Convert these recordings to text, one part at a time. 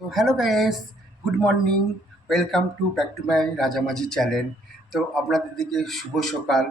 তো hello guys good morning welcome to back to my Rajamajhi channel তো আপনাদের দিকে শুভ সকাল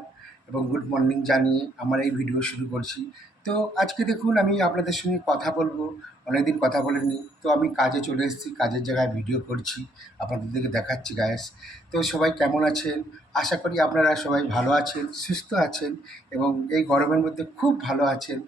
এবং গুড মর্নিং জানিয়ে আমার এই ভিডিও শুরু করছি। তো আজকে দেখুন আমি আপনাদের সঙ্গে কথা বলব, অনেকদিন কথা বলিনি তো আমি কাজে চলে এসেছি, কাজের জায়গায় ভিডিও করছি, আপনাদের দিকে দেখাচ্ছি গায়েস তো সবাই কেমন আছেন? আশা করি আপনারা সবাই ভালো আছেন, সুস্থ আছেন এবং এই গরমের মধ্যে খুব ভালো আছেন।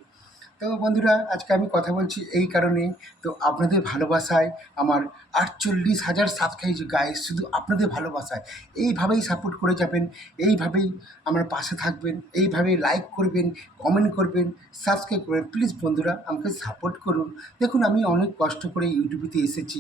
তো বন্ধুরা, আজকে আমি কথা বলছি এই কারণে। তো আপনাদের ভালোবাসায় আমার আটচল্লিশ হাজার সাবস্ক্রাইব গায়ে শুধু আপনাদের ভালোবাসায়। এইভাবেই সাপোর্ট করে যাবেন, এইভাবেই আমার পাশে থাকবেন এইভাবে লাইক করবেন কমেন্ট করবেন সাবস্ক্রাইব করবেন। প্লিজ বন্ধুরা, আমাকে সাপোর্ট করুন। দেখুন, আমি অনেক কষ্ট করে ইউটিউবেতে এসেছি।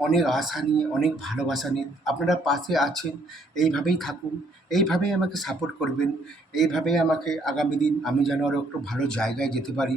অনেক আশা নিয়ে, অনেক ভালোবাসা নিয়ে আপনারা পাশে আছেন। এইভাবেই থাকুন, এইভাবেই আমাকে সাপোর্ট করবেন, এইভাবেই আমাকে আগামী দিন আমি যেন আরও একটু ভালো জায়গায় যেতে পারি,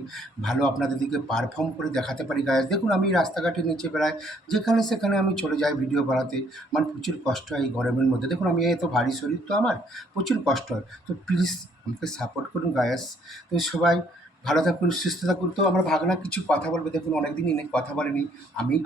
ভালো আপনাদের দিকে পারফর্ম করে দেখাতে পারি। গায়ে দেখুন আমি রাস্তাঘাটে নিচে বেড়াই, যেখানে সেখানে আমি চলে যাই ভিডিও বানাতে। আমার প্রচুর কষ্ট হয় এই গরমের মধ্যে। দেখুন আমি এত ভারী শরীর তো আমার, প্রচুর কষ্ট হয়। তো প্লিজ আমাকে সাপোর্ট করুন গায়াস তো সবাই ভালো থাকুন সুস্থ থাকুন। তো আমার ভাগনা কিছু কথা বলবে। দেখুন অনেকদিন এনে কথা বলেনি। আমি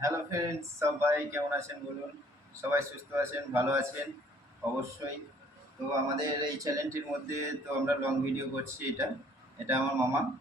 হ্যালো ফ্রেন্ডস সবাই কেমন আছেন বলুন? সবাই সুস্থ আছেন ভালো আছেন? অবশ্যই। তো আমাদের এই চ্যানেলটির মধ্যে তো আমরা লং ভিডিও করছি এটা। এটা আমার মামা।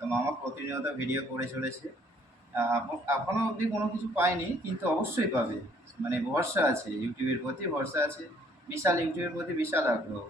তো মামা প্রতিনিয়ত ভিডিও করে চলেছে। আহ, এখনো- এখনও অবধি কোনো কিছু পায়নি কিন্তু অবশ্যই পাবে। মানে ভরসা আছে ইউটিউবের প্রতি ভরসা আছে। বিশাল ইউটিউবের প্রতি বিশাল আগ্রহ।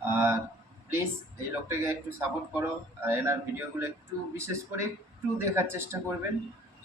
আর প্লিজ এই লোকটাকে একটু সাপোর্ট করো, আর এনার ভিডিওগুলো একটু বিশেষ করে একটু দেখার চেষ্টা করবেন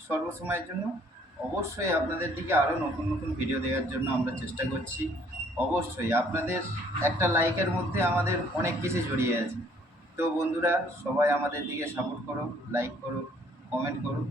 সর্বসময়ের জন্য। অবশ্যই আপনাদের দিকে আরও নতুন নতুন ভিডিও দেওয়ার জন্য আমরা চেষ্টা করছি। অবশ্যই আপনাদের একটা লাইকের মধ্যে আমাদের অনেক কিছু জড়িয়ে আছে। তো বন্ধুরা, সবাই আমাদের দিকে সাপোর্ট করো লাইক করো কমেন্ট করো।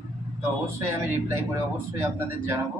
তো অবশ্যই আমি রিপ্লাই করে অবশ্যই আপনাদের জানাব।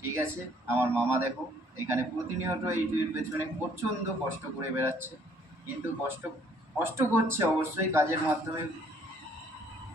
ঠিক আছে, আমার মামা দেখো, এখানে প্রতিনিয়ত এই ইউটিউবের পেছনে প্রচণ্ড কষ্ট করে বেড়াচ্ছে। কিন্তু কষ্ট কষ্ট করছে অবশ্যই কাজের মাধ্যমে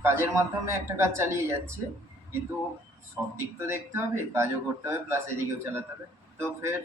কাজের মাধ্যমে একটা কাজ চালিয়ে যাচ্ছে। কিন্তু সব দিক তো দেখতে হবে কাজও করতে হবে প্লাস এদিকেও চালাতে হবে। তো ফের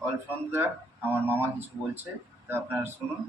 অল সন্ধ্যা আমার মামা কিছু বলছে তো আপনারা শুনুন।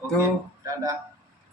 Okay tata.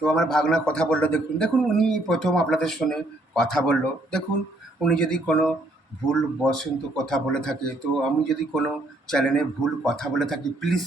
তো আমার ভাগনা কথা বলল দেখুন দেখুন উনি প্রথম আপনাদের শুনে কথা বলল। দেখুন উনি যদি কোনো ভুল বসন্ত কথা বলে থাকে। তো আমি যদি কোনো চ্যানেলে ভুল কথা বলে থাকি প্লিজ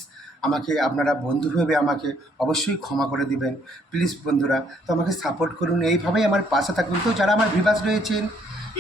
আমাকে, আপনারা বন্ধু ভেবে আমাকে অবশ্যই ক্ষমা করে দিবেন। প্লিজ বন্ধুরা, তো আমাকে সাপোর্ট করুন। এইভাবেই আমার পাশে থাকুন। তো যারা আমার ভিভাস রয়েছেন,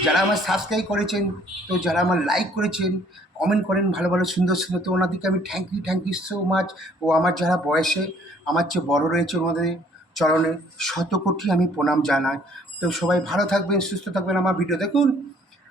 যারা আমার সাবস্ক্রাইব করেছেন, তো যারা আমার লাইক করেছেন কমেন্ট করেন ভালো ভালো, সুন্দর সুন্দর। তো ওনাদেরকে আমি thank you thank you so much ও আমার যারা বয়সে, আমার চেয়ে বড় রয়েছে ওনাদের চরণে শত কোটি আমি প্রণাম জানাই। তো সবাই ভালো থাকবেন, সুস্থ থাকবেন আমার ভিডিও দেখুন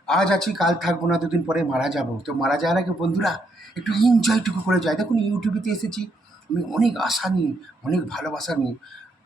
আজ আছি, কাল থাকব না, দুদিন পরে মারা যাব। তো মারা যাওয়ার আগে বন্ধুরা, একটু এনজয়টুকু করে যায় দেখুন ইউটিউবেতে এসেছি। আমি অনেক আশা নিই অনেক ভালোবাসা নিই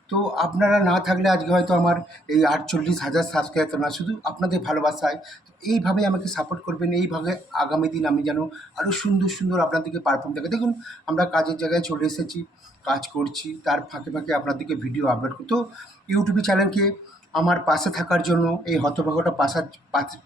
তো আপনারা না থাকলে আজকে হয়তো আমার এই আটচল্লিশ হাজার সাবস্ক্রাইবার না, শুধু আপনাদের ভালোবাসায়। তো এইভাবে আমাকে সাপোর্ট করবেন, এইভাবে আগামী দিন আমি যেন আরও সুন্দর সুন্দর আপনাদেরকে পারফর্ম দেখে। দেখুন, আমরা কাজের জায়গায় চলে এসেছি, কাজ করছি, তার ফাঁকে ফাঁকে আপনাদেরকে ভিডিও আপলোড করতো ইউটিউবে চ্যানেলকে আমার পাশে থাকার জন্য এই হতভাগটা পাশা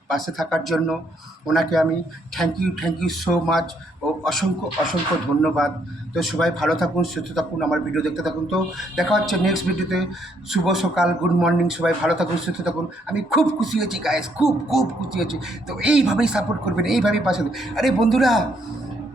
পাশে- থাকার জন্য ওনাকে আমি thank you thank you so much ও অসংখ্য অসংখ্য ধন্যবাদ। তো সবাই ভালো থাকুন সুস্থ থাকুন আমার ভিডিও দেখতে থাকুন। তো দেখা হচ্ছে নেক্সট ভিডিওতে শুভ সকাল গুড মর্নিং সবাই ভালো থাকুন সুস্থ থাকুন। আমি খুব খুশি হয়েছি গায়েস খুব খুব খুশি হয়েছি। তো এইভাবেই সাপোর্ট করবেন এইভাবেই পাশে। আরে বন্ধুরা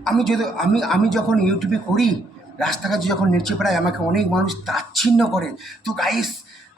আমি যদি আমি আমি যখন ইউটিউবে করি রাস্তাঘাটে যখন নেচে বেড়াই আমাকে অনেক মানুষ তাচ্ছিন্ন করে, তো গাইস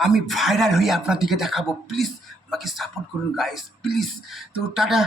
আমি ভাইরাল হয়ে আপনাদেরকে দেখাবো প্লিজ আমাকে সাপোর্ট করুন গাইস প্লিজ তো টাটা,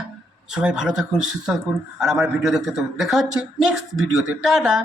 সবাই ভালো থাকুন, সুস্থ থাকুন, আর আমার ভিডিও দেখতে তো দেখা হচ্ছে নেক্সট ভিডিওতে টাটা।